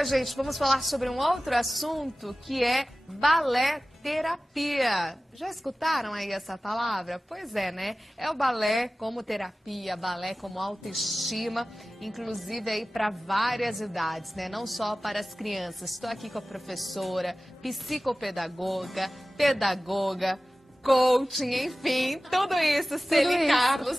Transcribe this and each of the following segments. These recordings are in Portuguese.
Agora, gente, vamos falar sobre um outro assunto que é balé terapia. Já escutaram aí essa palavra? Pois é, né? É o balé como terapia, balé como autoestima, inclusive aí para várias idades, né? Não só para as crianças. Estou aqui com a professora, psicopedagoga, pedagoga, coaching, enfim, tudo isso. Celi Carlos,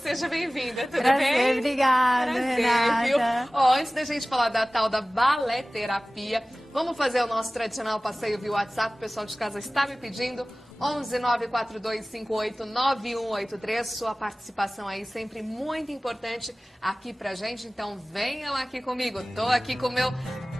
seja bem-vinda, tudo Prazer, bem? obrigada, Prazer, Renata. Ó, antes da gente falar da tal da balé terapia, vamos fazer o nosso tradicional passeio via WhatsApp, o pessoal de casa está me pedindo. 11 94258 9183. Sua participação aí sempre muito importante aqui pra gente. Então venha lá aqui comigo. Tô aqui com o meu.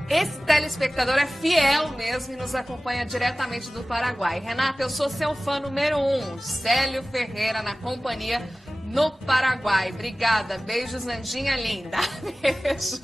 Esse telespectador é fiel mesmo e nos acompanha diretamente do Paraguai. Renata, eu sou seu fã número um. Célio Ferreira na companhia no Paraguai. Obrigada. Beijos, Nandinha linda. Beijo.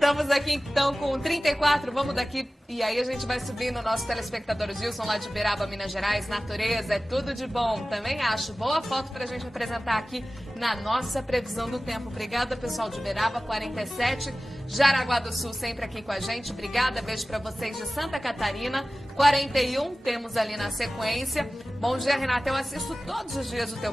Estamos aqui então com 34, vamos daqui e aí a gente vai subindo o nosso telespectador Gilson lá de Beraba, Minas Gerais. Natureza, é tudo de bom. Também acho. Boa foto pra gente apresentar aqui na nossa previsão do tempo. Obrigada, pessoal de Beraba, 47. Jaraguá do Sul sempre aqui com a gente. Obrigada, beijo pra vocês de Santa Catarina. 41 temos ali na sequência. Bom dia, Renata. Eu assisto todos os dias o teu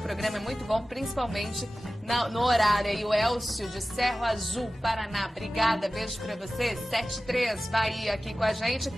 programa, é muito bom, principalmente no, no horário aí. O Elcio de Cerro Azul, Paraná. Obrigada, beijo pra você. 73, Bahia aqui com a gente.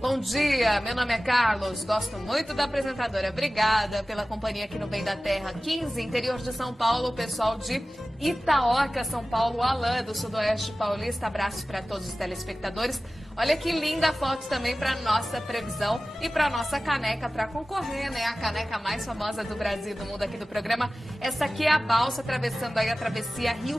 Bom dia, meu nome é Carlos, gosto muito da apresentadora. Obrigada pela companhia aqui no Bem da Terra 15, interior de São Paulo, pessoal de Itaoca, São Paulo, Alain, do Sudoeste Paulista. Abraço para todos os telespectadores. Olha que linda foto também para nossa previsão e para nossa caneca para concorrer, né? A caneca mais famosa do Brasil, do mundo aqui do programa. Essa aqui é a balsa atravessando aí a travessia Rio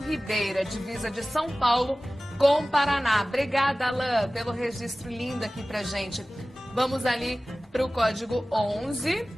Ribeira, divisa de São Paulo com Paraná. Obrigada, Alain, pelo registro lindo aqui pra gente. Vamos ali para o código 11.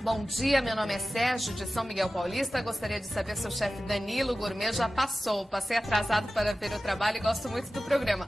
Bom dia, meu nome é Sérgio, de São Miguel Paulista. Gostaria de saber se o chefe Danilo Gourmet já passou. Passei atrasado para ver o trabalho e gosto muito do programa.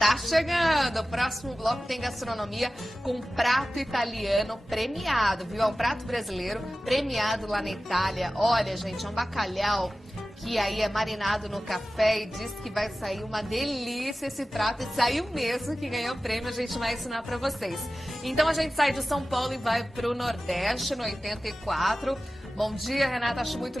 Tá chegando! O próximo bloco tem gastronomia com prato italiano premiado, viu? É um prato brasileiro premiado lá na Itália. Olha, gente, é um bacalhau que aí é marinado no café e diz que vai sair uma delícia esse prato. E saiu mesmo que ganhou prêmio, a gente vai ensinar para vocês. Então a gente sai de São Paulo e vai para o Nordeste, no 84. Bom dia, Renata. Acho muito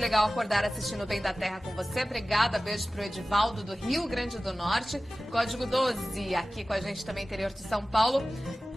legal acordar assistindo Bem da Terra com você. Obrigada. Beijo pro Edivaldo do Rio Grande do Norte. Código 12, aqui com a gente também, interior de São Paulo.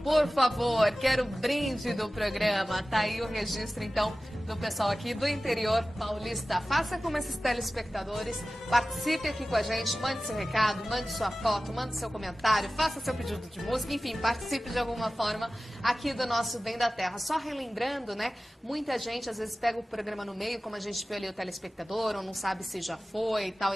Por favor, quero o brinde do programa. Tá aí o registro, então, do pessoal aqui do interior paulista. Faça como esses telespectadores, participe aqui com a gente, mande seu recado, mande sua foto, mande seu comentário, faça seu pedido de música, enfim, participe de alguma forma aqui do nosso Bem da Terra. Só relembrando, né? Muita gente às vezes pega o programa no meio, como a gente viu ali o telespectador, ou não sabe se já foi tal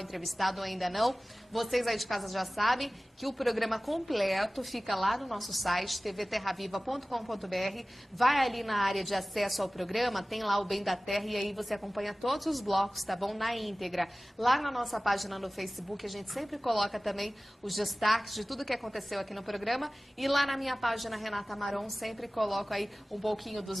entrevistado ou ainda não. Vocês aí de casa já sabem que o programa completo fica lá no nosso site, tvterraviva.com.br. Vai ali na área de acesso ao programa, tem lá Bem da Terra e aí você acompanha todos os blocos, tá bom? Na íntegra. Lá na nossa página no Facebook, a gente sempre coloca também os destaques de tudo que aconteceu aqui no programa. E lá na minha página, Renata Maron, sempre coloco aí um pouquinho dos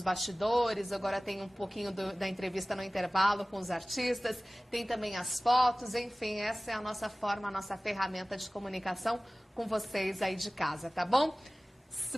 bastidores. Agora tem um pouquinho do, da entrevista no intervalo com os artistas. Tem também as fotos. Enfim, essa é a nossa forma, a nossa ferramenta de comunicação com vocês aí de casa, tá bom?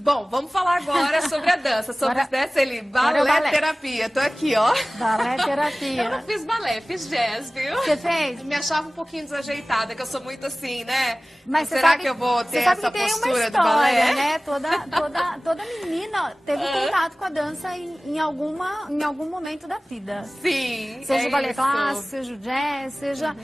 Bom, vamos falar agora sobre a dança, sobre essa ali, Bora balé, balé. terapia. Tô aqui, ó. Balé Eu não terapia. fiz balé, fiz jazz, viu? Você fez? Me achava um pouquinho desajeitada, que eu sou muito assim, né? Mas Será sabe, que eu vou ter essa que postura do história, balé? né? Toda, toda, toda menina teve É. contato com a dança em, em alguma, em algum momento da vida. Sim. Seja é o balé isso. Uhum. clássico, seja o jazz, seja...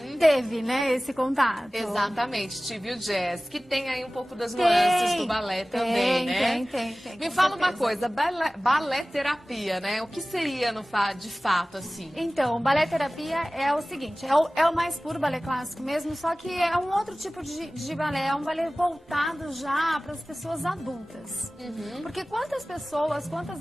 Teve, né, esse contato. Exatamente, tive o jazz, que tem aí um pouco das Tem, nuances do balé tem, também, né? tem, tem, tem, Me fala uma certeza. coisa, balé, balé terapia, né? O que seria no, de fato, assim? Então, balé terapia é o seguinte, é o, é o mais puro balé clássico mesmo, só que é um outro tipo de, de balé, é um balé voltado já para as pessoas adultas. Uhum. Porque quantas pessoas, quantas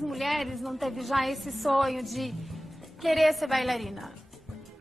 mulheres não teve já esse sonho de querer ser bailarina?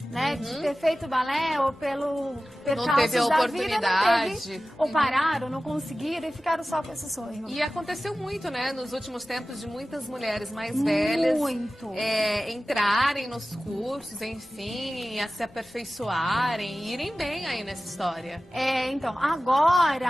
né? De ter feito balé ou pelo Não teve a da vida, oportunidade. teve, ou pararam, não conseguiram e ficaram só com esse sonho. E aconteceu muito, né, nos últimos tempos, de muitas mulheres mais velhas Muito. é, entrarem nos cursos, enfim, a se aperfeiçoarem, irem bem aí nessa história. É, então, agora,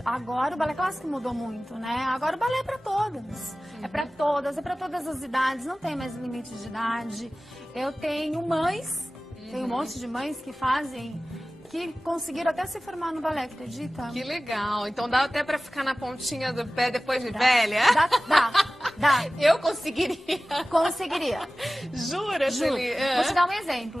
agora o balé clássico mudou muito, né? Agora o balé é para todas. É para todas, é para todas as idades, não tem mais limite de idade. Eu tenho mães, tenho um monte de mães que fazem, que conseguiram até se formar no balé, acredita? Que legal. Então dá até pra ficar na pontinha do pé depois de Dá. velha? Dá, dá, dá. Eu conseguiria. Conseguiria. Jura, Juro. Celi? É. Vou te dar um exemplo,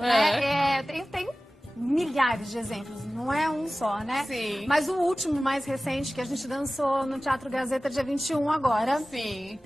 né? É, eu tenho, tenho milhares de exemplos, não é um só, né? Sim. Mas o último, mais recente, que a gente dançou no Teatro Gazeta dia 21 agora. Sim.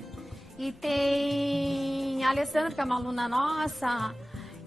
E tem a Alessandra, que é uma aluna nossa,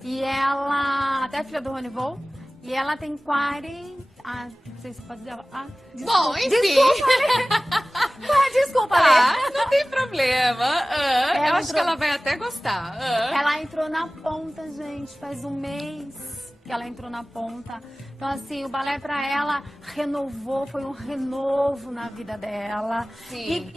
e ela, até filha do Ronivon, e ela tem 40... Ah, não sei se pode dizer... Ah, desculpa, Bom, enfim. Desculpa, Lê. Ah, desculpa, Tá, Lê. não tem problema. Ah, eu acho que entrou- ela vai até gostar. Ah. Ela entrou na ponta, gente, faz um mês que ela entrou na ponta. Então, assim, o balé pra ela renovou, foi um renovo na vida dela. Sim. E,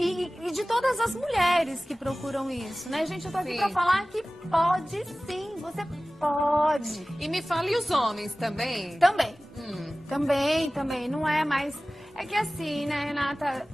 e- e de todas as mulheres que procuram isso, né? Gente, eu tô aqui Sim. pra falar que pode sim, você pode. E me fala, e os homens também? Também, Hum, também, também. Não é mais. É que assim, né, Renata?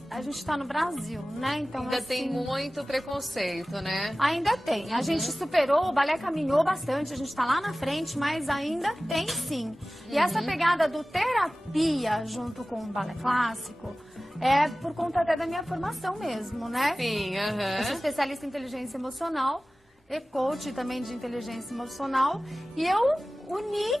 A gente tá no Brasil, né? Então, ainda assim, tem muito preconceito, né? Ainda tem. A Uhum. gente superou, o balé caminhou bastante, a gente está lá na frente, mas ainda tem sim. E Uhum. essa pegada do terapia junto com o balé clássico é por conta até da minha formação mesmo, né? Sim, Eu sou aham. especialista em inteligência emocional e coach também de inteligência emocional. E eu uni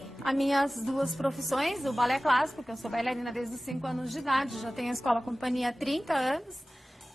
as minhas duas profissões, o balé clássico, que eu sou bailarina desde os 5 anos de idade, já tenho a escola companhia há 30 anos.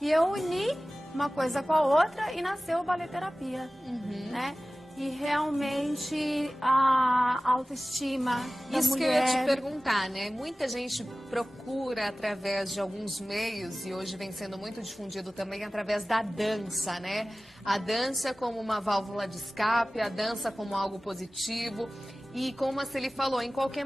E eu uni uma coisa com a outra e nasceu o balé terapia, Uhum. né? E realmente a autoestima da Isso que eu ia mulher... te perguntar, né? Muita gente procura através de alguns meios, e hoje vem sendo muito difundido também através da dança, né? A dança como uma válvula de escape, a dança como algo positivo. E como a Celi falou, em qualquer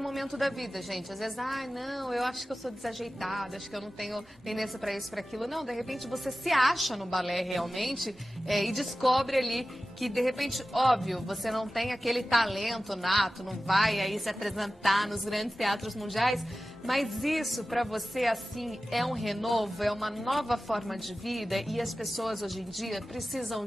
momento da vida, gente. Às vezes, ah, não, eu acho que eu sou desajeitada, acho que eu não tenho tendência para isso, para aquilo. Não, de repente você se acha no balé realmente é, e descobre ali que, de repente, óbvio, você não tem aquele talento nato, não vai aí se apresentar nos grandes teatros mundiais, mas isso para você, assim, é um renovo, é uma nova forma de vida e as pessoas hoje em dia precisam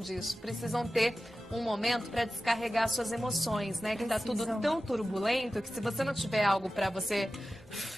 disso, precisam ter um momento para descarregar suas emoções, né? Que tá tudo tão turbulento que se você não tiver algo para você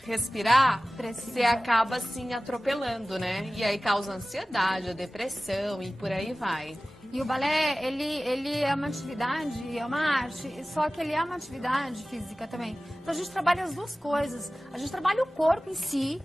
respirar, Precisa. você acaba assim atropelando, né? E aí causa ansiedade, a depressão e por aí vai. E o balé, ele, ele é uma atividade, é uma arte, só que ele é uma atividade física também. Então a gente trabalha as duas coisas. A gente trabalha o corpo em si,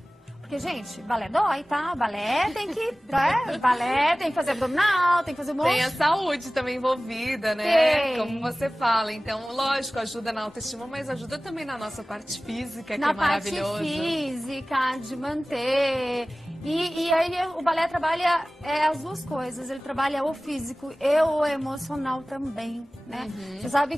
porque, gente, balé dói, tá? Balé tem que. Né? Balé tem que fazer abdominal, tem que fazer um monte. Tem a saúde também envolvida, né? Tem. Como você fala. Então, lógico, ajuda na autoestima, mas ajuda também na nossa parte física, que na é parte maravilhoso. física, de manter. E, e aí o balé trabalha é, as duas coisas. Ele trabalha o físico e o emocional também, né? Uhum. Você sabe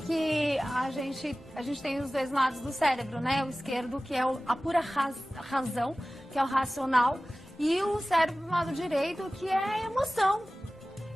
que a gente, a gente tem os dois lados do cérebro, né? O esquerdo, que é o- a pura raz- razão, que é o racional, e o cérebro do lado direito, que é a emoção.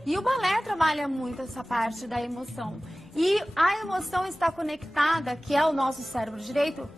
E o balé trabalha muito essa parte da emoção. E a emoção está conectada, que é o nosso cérebro direito,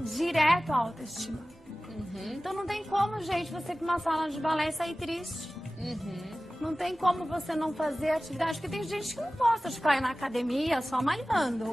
direto à autoestima. Uhum, Então não tem como, gente, você ir pra uma sala de balé e sair triste. uhum. Não tem como você não fazer atividade, porque tem gente que não gosta de ficar aí na academia só malhando,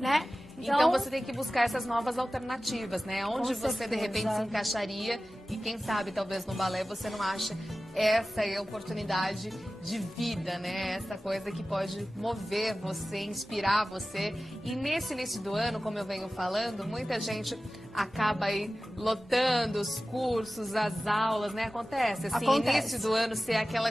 né? Então, você tem que buscar essas novas alternativas, né? Onde você de repente se certeza. encaixaria e quem sabe talvez no balé você não acha essa é a oportunidade de vida, né? Essa coisa que pode mover você, inspirar você. E nesse início do ano, como eu venho falando, muita gente acaba aí lotando os cursos, as aulas, né? Acontece, assim, Acontece. início do ano ser aquela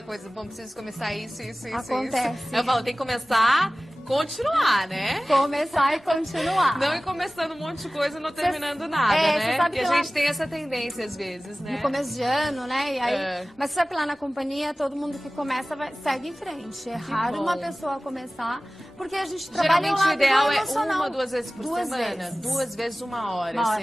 coisa, bom, preciso começar isso, isso, isso, Acontece. isso. Eu falo, tem que começar continuar, né? Começar e continuar. Não ir começando um monte de coisa e não terminando cê, nada, é, né? Porque a gente tem essa tendência às vezes, né? No começo de ano, né? E aí, é. Mas você sabe que lá na companhia, todo mundo que começa vai, segue em frente. É raro uma pessoa começar, porque a gente trabalha Geralmente o ideal é uma, duas vezes por duas semana. Vezes. Duas vezes uma hora, uma hora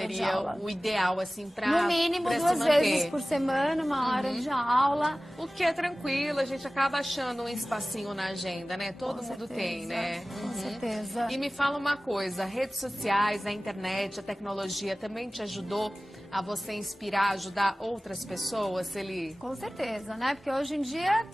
seria o ideal, assim, pra No mínimo, pra duas vezes por semana, uma uhum. hora de aula. O que é tranquilo, a gente acaba achando um espacinho na agenda, né? Todo Com mundo certeza. tem, né? Com uhum. certeza. E me fala uma coisa, redes sociais, a internet, a tecnologia também te ajudou a você inspirar, ajudar outras pessoas, ele Com certeza, né? Porque hoje em dia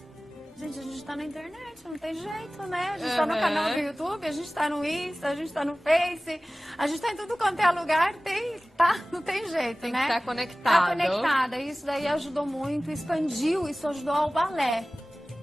Gente, a gente está na internet, não tem jeito, né? A gente está uhum. no canal do YouTube, a gente está no Insta, a gente está no Face, a gente está em tudo quanto é lugar, tem, tá, não tem jeito, tem né? Tem que estar tá conectado. Tá conectada, isso daí ajudou muito, expandiu, isso ajudou ao balé,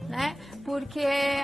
né? Porque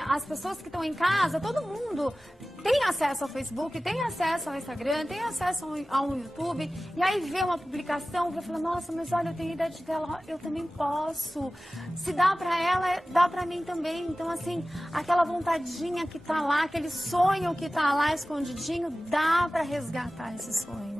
as pessoas que estão em casa, todo mundo tem acesso ao Facebook, tem acesso ao Instagram, tem acesso ao, YouTube, e aí vê uma publicação, vai falar, nossa, mas olha, eu tenho idade dela, eu também posso. Se dá para ela, dá para mim também. Então, assim, aquela vontadinha que tá lá, aquele sonho que tá lá escondidinho, dá para resgatar esse sonho.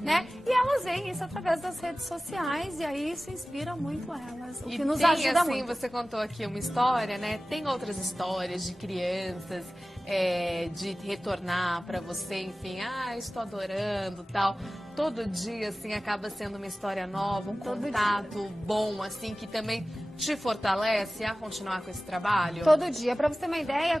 Né? E elas veem isso através das redes sociais, e aí isso inspira muito elas, o e que nos tem, ajuda assim, muito. você contou aqui uma história, né? Tem outras histórias de crianças, é, de retornar para você, enfim, ah, estou adorando, tal. Todo dia, assim, acaba sendo uma história nova, um Todo contato dia. bom, assim, que também te fortalece a continuar com esse trabalho? Todo dia. Para você ter uma ideia,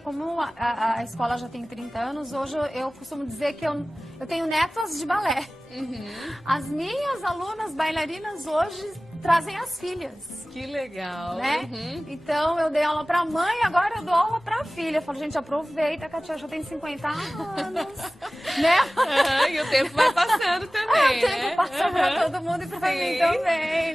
como a, a, a, escola já tem 30 anos, hoje eu, costumo dizer que eu, eu tenho netas de balé. Uhum. As minhas alunas bailarinas hoje trazem as filhas. Que legal. Né? Uhum. Então eu dei aula pra mãe, agora eu dou aula pra filha. Eu falo, gente, aproveita que a tia já tem 50 anos. né? Uhum, e o tempo vai passando também. Ah, o tempo né? passa uhum. pra todo mundo e pra Sim. mim também,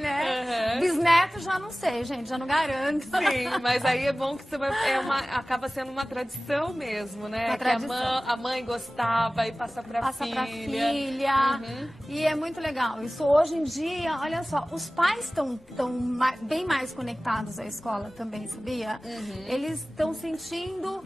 né? Bisneto já não sei, gente, já não garanto. Sim, mas aí é bom que você vai, é uma, acaba sendo uma tradição mesmo, né? Uma tradição. Que a mãe, a mãe gostava e passa pra passa filha. Passa pra filha. Uhum. E é muito legal. Isso hoje em dia, olha só, os pais pais estão tão bem mais conectados à escola também, sabia? Uhum. Eles estão sentindo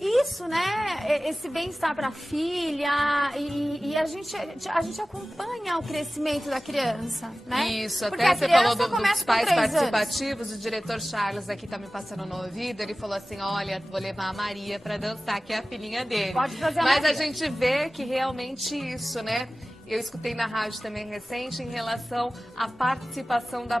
isso, né? Esse bem-estar para a filha e, e, a, gente, a gente acompanha o crescimento da criança, né? Isso, Porque até você falou do, dos pais participativos, anos. o diretor Charles aqui tá me passando no ouvido, ele falou assim, olha, vou levar a Maria para dançar, que é a filhinha dele. Pode a Mas Maria. a gente vê que realmente isso, né? Eu escutei na rádio também recente em relação à participação da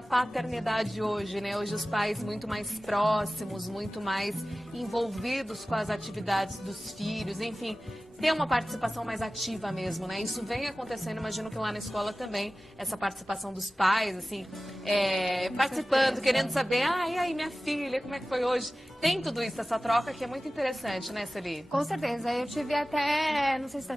paternidade hoje, né? Hoje os pais muito mais próximos, muito mais envolvidos com as atividades dos filhos, enfim ter uma participação mais ativa mesmo, né? Isso vem acontecendo, imagino que lá na escola também, essa participação dos pais, assim, é, participando, querendo saber, ah, e aí minha filha, como é que foi hoje? Tem tudo isso, essa troca que é muito interessante, né, Celi? Com certeza. Eu tive até, não sei se dá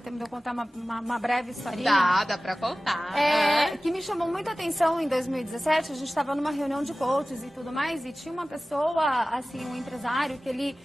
tempo de eu contar uma, uma, uma breve história. Dá, dá pra contar. É, que me chamou muita atenção em 2017, a gente estava numa reunião de coaches e tudo mais, e tinha uma pessoa, assim, um empresário, que ele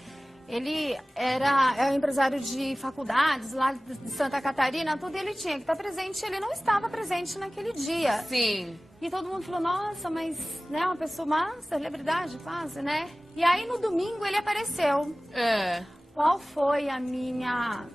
ele era é um empresário de faculdades lá de Santa Catarina, tudo, ele tinha que estar presente, ele não estava presente naquele dia. Sim. E todo mundo falou, nossa, mas, né, uma pessoa, uma celebridade, quase, né? E aí, no domingo, ele apareceu. É. Qual foi a minha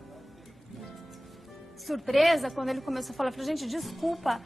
surpresa quando ele começou a falar, falei, gente, desculpa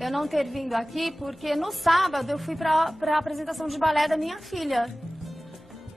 eu não ter vindo aqui, porque no sábado eu fui para a apresentação de balé da minha filha.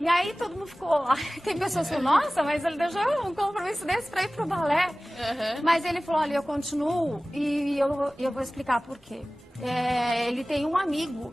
E aí todo mundo ficou. Tem pessoas que falam, nossa, mas ele deixou um compromisso desse para ir pro balé. Uhum. Mas ele falou, olha, eu continuo e eu, eu vou explicar por quê. É, ele tem um amigo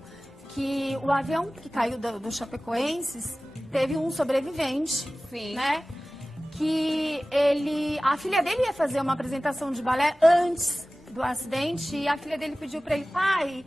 que o avião que caiu do, do Chapecoenses teve um sobrevivente. Sim. Né? Que ele. A filha dele ia fazer uma apresentação de balé antes do acidente e a filha dele pediu para ele, pai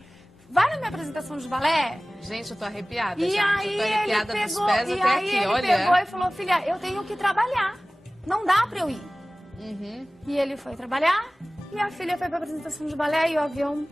vai na minha apresentação de balé. Gente, eu tô arrepiada, e gente. Aí eu tô arrepiada ele pegou, dos pés e até aí aqui, ele olha. pegou e falou, filha, eu tenho que trabalhar. Não dá pra eu ir. Uhum. E ele foi trabalhar e a filha foi pra apresentação de balé e o avião...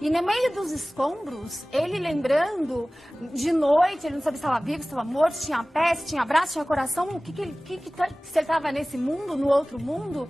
E no meio dos escombros, ele lembrando, de noite, ele não sabia se estava vivo, se estava morto, tinha pé, se tinha braço, tinha coração, o que, que, que, que se ele estava nesse mundo, no outro mundo,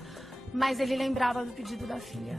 mas ele lembrava do pedido da filha.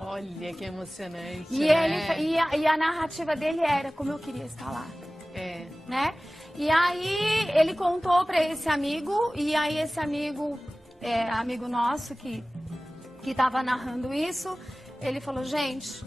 Olha que emocionante. E, né? ele, e, a, e a narrativa dele era como eu queria estar lá. É. né? E aí ele contou para esse amigo e aí esse amigo, é, amigo nosso que que estava narrando isso, ele falou, gente,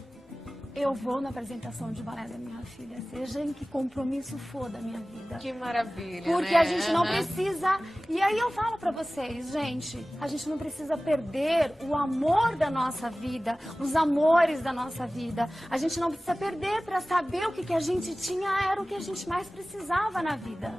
eu vou na apresentação de balé da minha filha, seja em que compromisso for da minha vida. Que maravilha, Porque né? a gente não precisa. E aí eu falo pra vocês, gente, a gente não precisa perder o amor da nossa vida, os amores da nossa vida. A gente não precisa perder pra saber o que, que a gente tinha era o que a gente mais precisava na vida.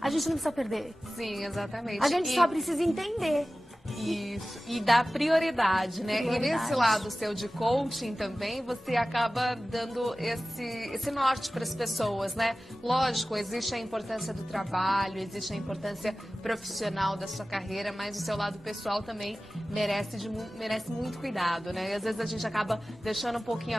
A gente não precisa perder. Sim, exatamente. A gente E- só precisa entender. Isso, e dá prioridade, né? E Prioridade. nesse lado seu de coaching também, você acaba dando esse, esse norte para as pessoas, né? Lógico, existe a importância do trabalho, existe a importância profissional da sua carreira, mas o seu lado pessoal também merece, de, merece muito cuidado, né? E às vezes a gente acaba deixando um pouquinho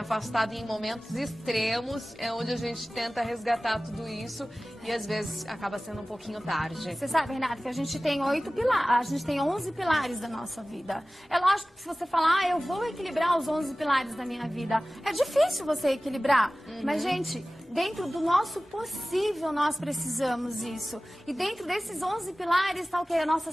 afastado em momentos extremos, é onde a gente tenta resgatar tudo isso e às vezes acaba sendo um pouquinho tarde. Você sabe, Renata, que a gente tem oito pilares, a gente tem onze pilares da nossa vida. É lógico que se você falar, ah, eu vou equilibrar os onze pilares da minha vida, é difícil você equilibrar. Mas, gente, dentro do nosso possível, nós precisamos isso. E dentro desses onze pilares está o quê? A nossa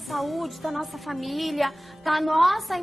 saúde, está a nossa família, está a nossa,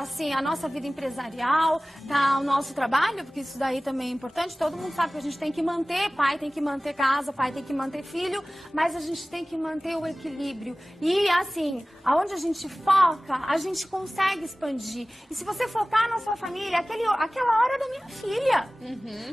assim, a nossa vida empresarial, está o nosso trabalho, porque isso daí também é importante. Todo mundo sabe que a gente tem que manter, pai tem que manter casa, pai tem que manter filho, mas a gente tem que manter o equilíbrio. E assim, aonde a gente foca, a gente consegue expandir. E se você focar na sua família, aquele, aquela hora da minha filha,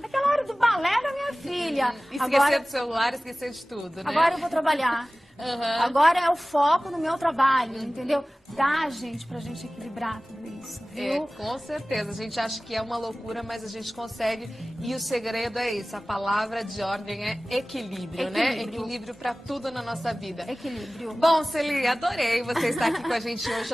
aquela hora do balé da minha filha. E esquecer Agora, do celular, esquecer de tudo, né? agora eu vou trabalhar. Aham. Agora é o foco no meu trabalho, entendeu? Dá, gente, pra gente equilibrar tudo isso, É, viu? com certeza. A gente acha que é uma loucura, mas a gente consegue. E o segredo é isso. A palavra de ordem é equilíbrio, né? Equilíbrio. Equilíbrio para tudo na nossa vida. Equilíbrio. Bom, Celi, adorei você estar aqui com a gente hoje.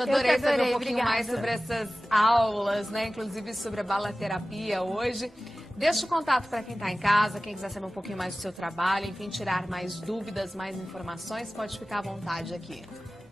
Adorei, que saber um adorei, pouquinho obrigada. mais sobre essas aulas, né? Inclusive sobre a balaterapia hoje. Deixa o contato para quem está em casa, quem quiser saber um pouquinho mais do seu trabalho, enfim, tirar mais dúvidas, mais informações, pode ficar à vontade aqui.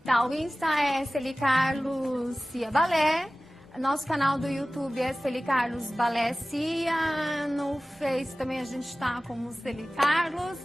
Tá, o Insta é Cia Balé. Nosso canal do YouTube é Celi Carlos Balé Cia. No Face também a gente está como Celi Carlos.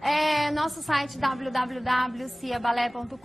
É, nosso site www.ciabalé.com.br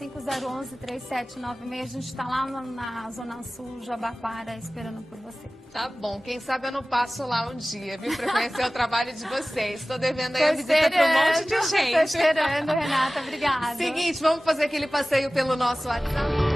5011-3796. A gente está lá na, na Zona Sul, Jabaquara, esperando por você. Tá bom, quem sabe eu não passo lá um dia, viu, para conhecer o trabalho de vocês. Estou devendo aí Tô a visita para um monte de gente. esperando, Renata. Obrigada. Seguinte, vamos fazer aquele passeio pelo nosso WhatsApp.